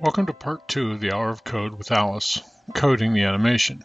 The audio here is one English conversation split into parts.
Welcome to part two of the Hour of Code with Alice, coding the animation.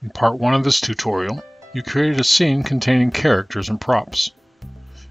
In part one of this tutorial, you created a scene containing characters and props.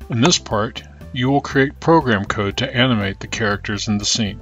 In this part, you will create program code to animate the characters in the scene.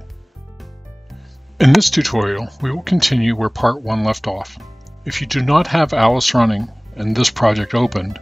In this tutorial, we will continue where part one left off. If you do not have Alice running and this project opened,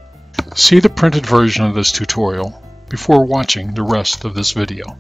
see the printed version of this tutorial before watching the rest of this video.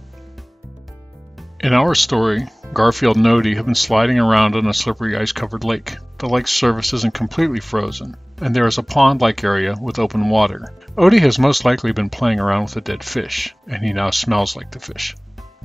In our story, Garfield and Odie have been sliding around on a slippery ice-covered lake. The lake's surface isn't completely frozen, and there is a pond-like area with open water. Odie has most likely been playing around with a dead fish, and he now smells like the fish.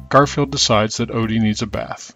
Garfield decides that Odie needs a bath.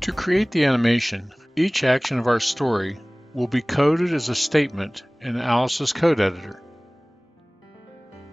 To create the animation, each action of our story will be coded as a statement in Alice's code editor.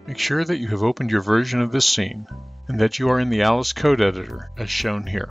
Make sure that you have opened your version of this scene and that you are in the Alice code editor as shown here.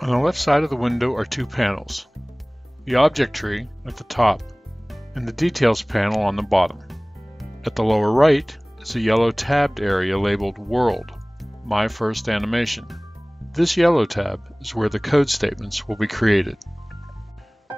On the left side of the window are two panels, the object tree at the top and the details panel on the bottom. At the lower right is a yellow tabbed area labeled World, My First Animation. This yellow tab is where the code statements will be created.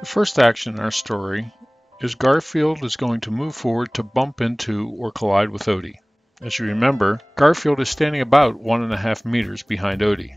The first action in our story is Garfield is going to move forward to bump into or collide with Odie. As you remember, Garfield is standing about one and a half meters behind Odie.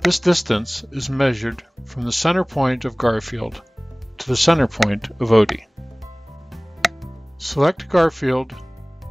This distance is measured from the center point of Garfield to the center point of Odie. Select Garfield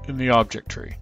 in the object tree.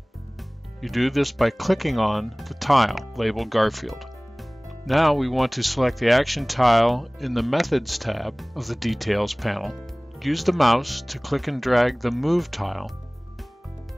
You do this by clicking on the tile labeled Garfield. Now we want to select the Action tile in the Methods tab of the Details panel. Use the mouse to click and drag the Move tile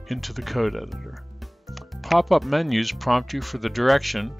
into the code editor. Pop-up menus prompt you for the direction,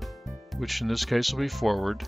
which in this case will be forward,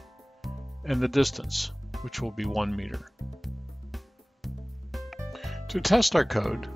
and the distance, which will be 1 meter. To test our code,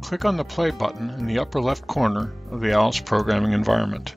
click on the Play button in the upper left corner of the Alice programming environment.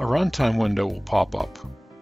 A runtime window will pop up,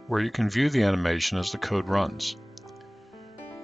where you can view the animation as the code runs.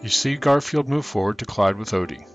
You see Garfield move forward to collide with Odie.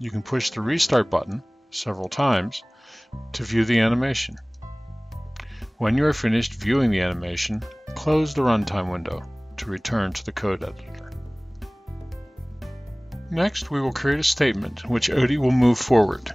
You can push the restart button several times to view the animation. When you are finished viewing the animation, close the runtime window to return to the code editor. Next, we will create a statement in which Odie will move forward.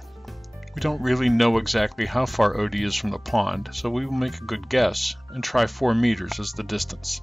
We don't really know exactly how far Odie is from the pond, so we will make a good guess and try 4 meters as the distance.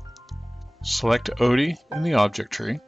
Select Odie in the object tree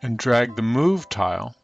and drag the Move tile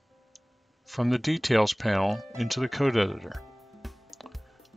from the Details panel into the code editor.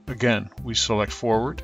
Again, we select Forward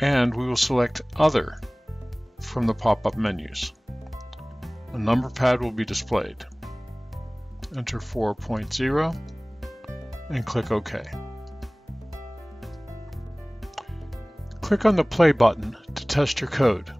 and we will select Other from the pop-up menus. A number pad will be displayed enter 4.0, and click OK. Click on the play button to test your code.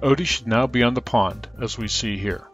Odie should now be on the pond, as we see here.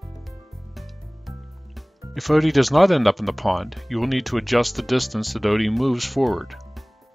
If Odie does not end up in the pond, you will need to adjust the distance that Odie moves forward.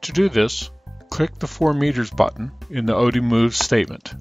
To do this, click the 4 meters button in the Odie moves statement,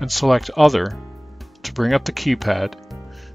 and select Other to bring up the keypad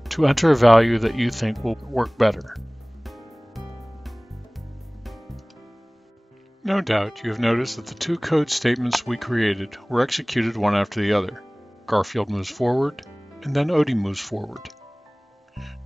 to enter a value that you think will work better. No doubt you have noticed that the two code statements we created were executed one after the other. Garfield moves forward, and then Odie moves forward.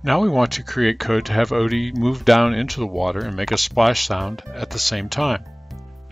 Now we want to create code to have Odie move down into the water and make a splash sound at the same time.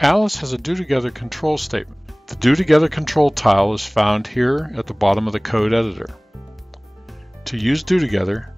Alice has a do together control statement. The do together control tile is found here at the bottom of the code editor. To use Do Together,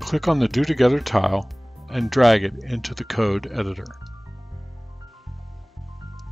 click on the Do Together tile and drag it into the code editor.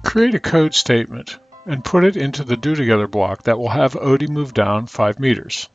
Create a code statement and put it into the Do Together block that will have Odie move down 5 meters.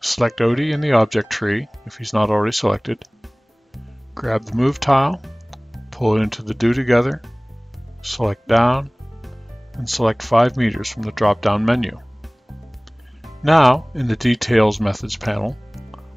Select Odie in the object tree if he's not already selected. Grab the Move tile, pull it into the Do Together, select Down, and select 5 meters from the drop-down menu. Now, in the Details Methods panel,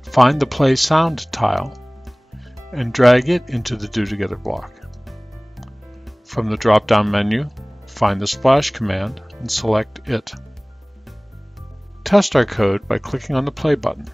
find the Play Sound tile and drag it into the Do Together block. From the drop-down menu, find the Splash command and select it. test our code by clicking on the play button.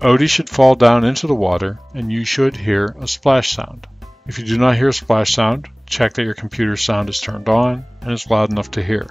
Odie should fall down into the water and you should hear a splash sound. If you do not hear a splash sound, check that your computer sound is turned on and is loud enough to hear.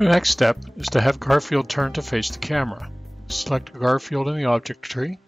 The next step is to have Garfield turn to face the camera. Select Garfield in the object tree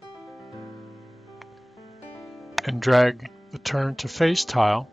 and drag the turn to face tile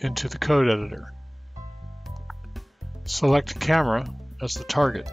into the code editor. Select camera as the target.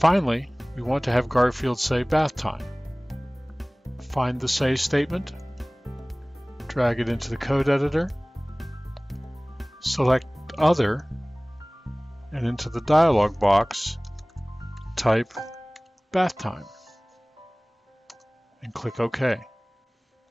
Finally, we want to have Garfield say bath time. Find the say statement, drag it into the code editor, select other, and into the dialog box, type bath time and click OK.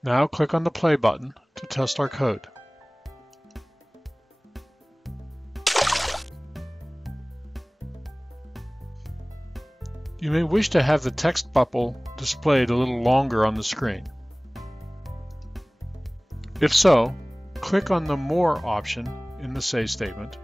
Now click on the play button to test our code. You may wish to have the text bubble displayed a little longer on the screen. If so, click on the More option in the Say statement,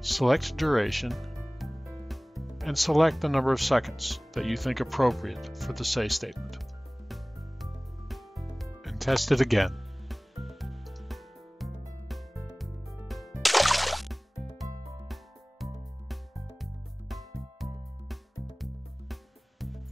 select Duration, and select the number of seconds that you think appropriate for the Say statement. And test it again.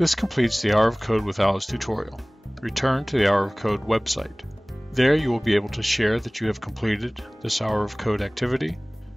This completes the Hour of Code with Alice tutorial. Return to the Hour of Code website. There you will be able to share that you have completed this Hour of Code activity,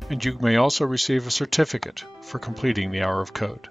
and you may also receive a certificate for completing the Hour of Code.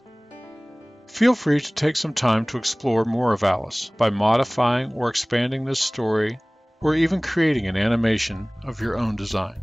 Feel free to take some time to explore more of Alice by modifying or expanding this story or even creating an animation of your own design.